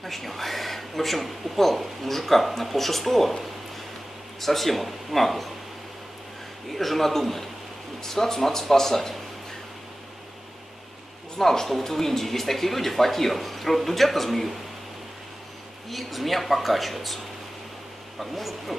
Начнем. В общем, упал мужика на полшестого, совсем вот наглухо. И жена думает, ситуацию надо спасать. Узнала, что вот в Индии есть такие люди, факиры, которые дудят на змею, и змея покачивается. Под музыку, ну.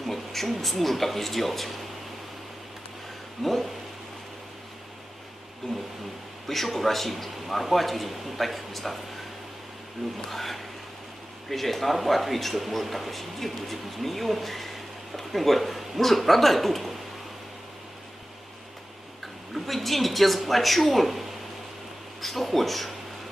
Думает, почему бы с мужем так не сделать? Ну, думаю, ну, поищу-ка в России, может, на Арбате где-нибудь, ну, таких местах людных. Приезжает на Арбат, видит, что этот мужик такой сидит, гудит на змею. А тут ему говорят, мужик, продай дудку. Любые деньги тебе заплачу, что хочешь.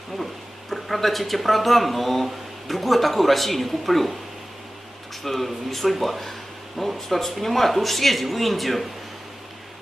Ну, говорит, «Пр- продать я тебе продам, но другое такое в России не куплю. Так что не судьба. Ну, ситуацию понимаю, ты уж съезди в Индию.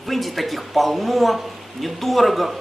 В Индии таких полно, недорого.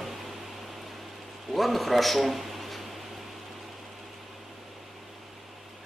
Ладно, хорошо.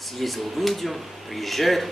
Съездил в Индию, приезжает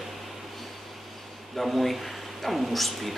домой, там муж спит.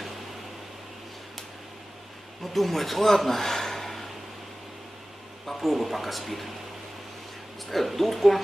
Ну, думает, ладно, попробуй, пока спит. Ставит дудку,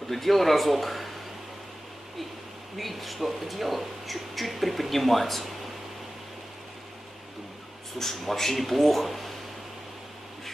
подудел разок, и видит, что одеяло чуть-чуть приподнимается. Думает, слушай, ну вообще неплохо.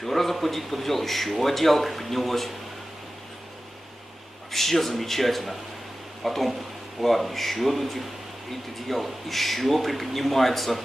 Еще раз подудел, еще одеяло приподнялось. Вообще замечательно. Потом, ладно, еще дудик, видит одеяло, еще приподнимается.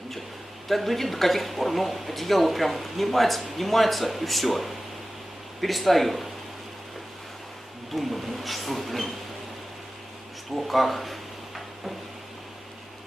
Замечательно. Так дудит до каких пор, ну, одеяло прям поднимается, поднимается, и все. Перестает. Думаю, ну что, блин, что, как?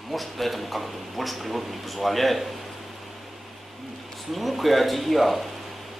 Может, этому как-то больше природа не позволяет. Сниму-ка я одеяло.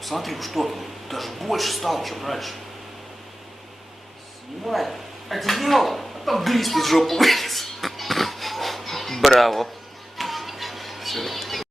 Посмотри, что там, даже больше стало, чем раньше. Снимает одеяло, а там глист из жопы вылез. Браво.